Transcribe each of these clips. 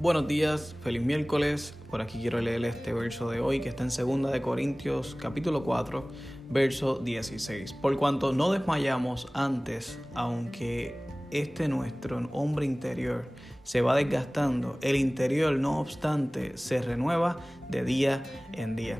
Buenos días, feliz miércoles. Por aquí quiero leer este verso de hoy que está en 2 de Corintios capítulo 4, verso 16. Por cuanto no desmayamos antes, aunque este nuestro hombre interior se va desgastando, el interior no obstante se renueva de día en día.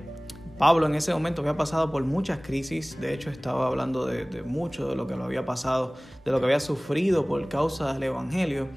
Pablo en ese momento había pasado por muchas crisis, de hecho estaba hablando de, de mucho de lo que lo había pasado, de lo que había sufrido por causa del Evangelio,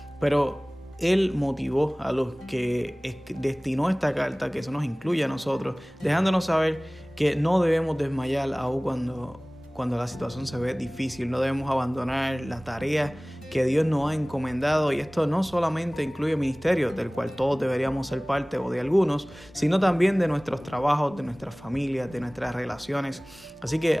pero él motivó a los que destinó esta carta, que eso nos incluye a nosotros, dejándonos saber que no debemos desmayar aún cuando, cuando la situación se ve difícil, no debemos abandonar la tarea que Dios nos ha encomendado y esto no solamente incluye ministerios del cual todos deberíamos ser parte o de algunos, sino también de nuestros trabajos, de nuestras familias, de nuestras relaciones. Así que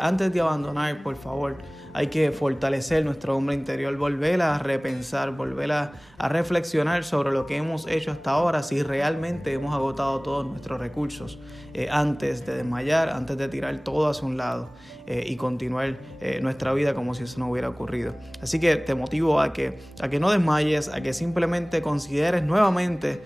antes de abandonar, por favor, hay que fortalecer nuestro hombre interior, volver a repensar, volver a, reflexionar sobre lo que hemos hecho hasta ahora, si realmente hemos agotado todos nuestros recursos eh, antes de desmayar, antes de tirar todo hacia un lado eh, y continuar eh, nuestra vida como si eso no hubiera ocurrido. Así que te motivo a que, a que no desmayes, a que simplemente consideres nuevamente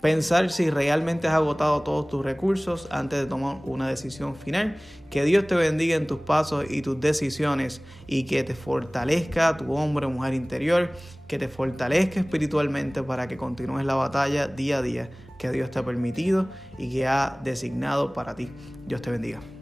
pensar si realmente has agotado todos tus recursos antes de tomar una decisión final. Que Dios te bendiga en tus pasos y tus decisiones y que te fortalezca tu hombre o mujer interior, que te fortalezca espiritualmente para que continúes la batalla día a día que Dios te ha permitido y que ha designado para ti. Dios te bendiga.